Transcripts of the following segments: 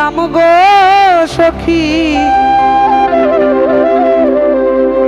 করিলাম গো সখী,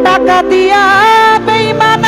টাকা দিয়া বেইমান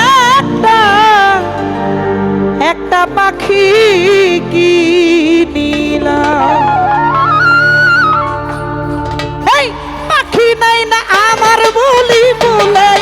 একটা পাখি কিনিলাম। এই পাখি নাই না আমার বলি বলে।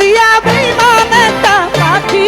দিয়া বেইমান একটা পাখি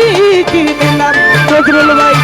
কিনিলাম। নজরুল ভাই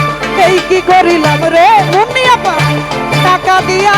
এই কি করিলাম রে মুন্নি আপা? টাকা দিয়া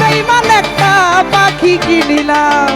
বেইমান একটা পাখি কিনিলাম।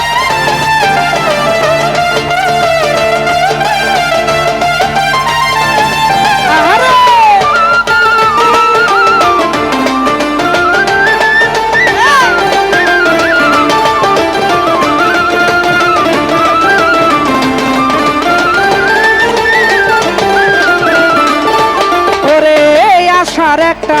আশার একটা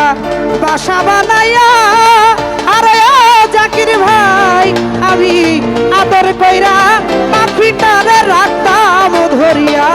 বাসা বানাইয়া আরে জাকির ভাই আমি আদর কইরা পাখিটারে রাখতাম ধরিয়া।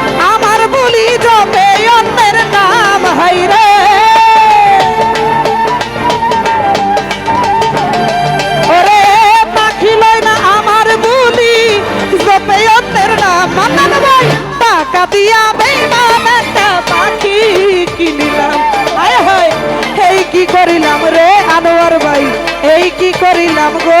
কি করিলাম গো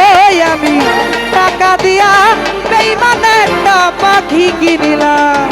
আমি। টাকা দিয়া বেইমান একটা পাখি কিনিলাম।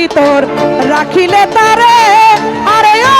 ভিতর রাখিলে তারে। আরে ও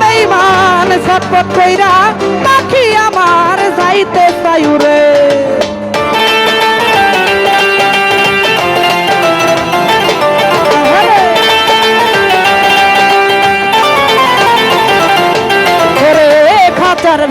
বেইমান সটপট কইরা পাখি আমার যাইতে চাইরে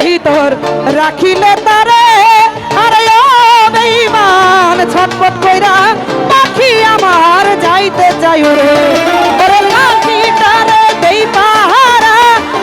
ভিতর রাখিলে তারে যাইতে চাই রে। ওরে পাখিটারে দেই পাহারা,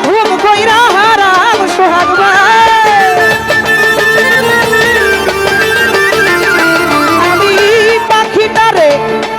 ঘুম কইরা হারাম সোহাগ আমি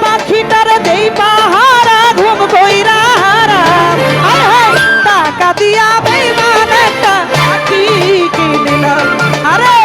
পাখিটারে দেই পাহারা, ঘুম কইরা হারাম টাকা দিয়া বেইমান একটা পাখি কিনিলাম আরে,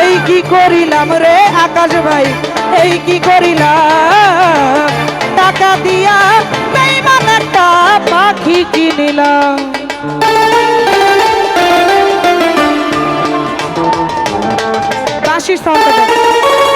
এই কি করিলাম রে আকাশ ভাই? এই কি করিলাম? টাকা দিয়া বেইমান একটা পাখি কিনিলাম বাঁশির সাউন্ড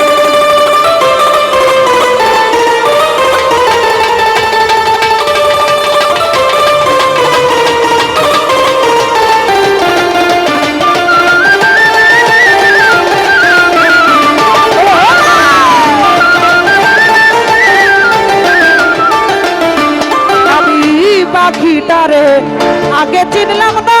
চিনলাম না,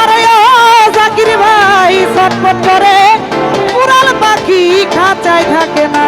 আরে জাকির ভাই ছটফট করে। উড়াল পাখি খাঁচায় থাকে না।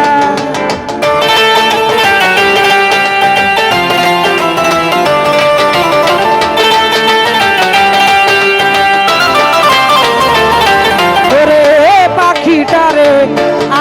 পাখিটারে,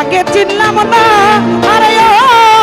আগে চিনলাম না, আরে ও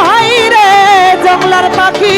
হাই রে জংলার পাখি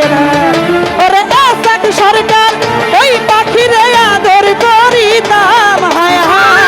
থাকে না ওই পাখিরে আদর করিতাম, হায় হায়।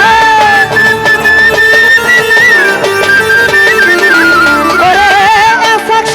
ওরে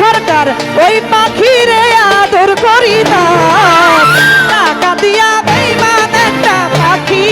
সরকার, ওই পাখিরে আদর করিতাম। টাকা দিয়া বেইমান একটা পাখি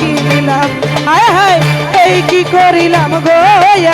কিনিলাম। হায় হায়, এই কি করিলাম গো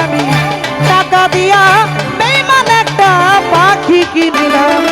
আমি? দিয়া বেইমান একটা পাখি কিনিলাম।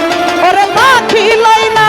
ওরে পাখি লাইনা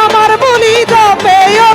আমার বলি দপেয়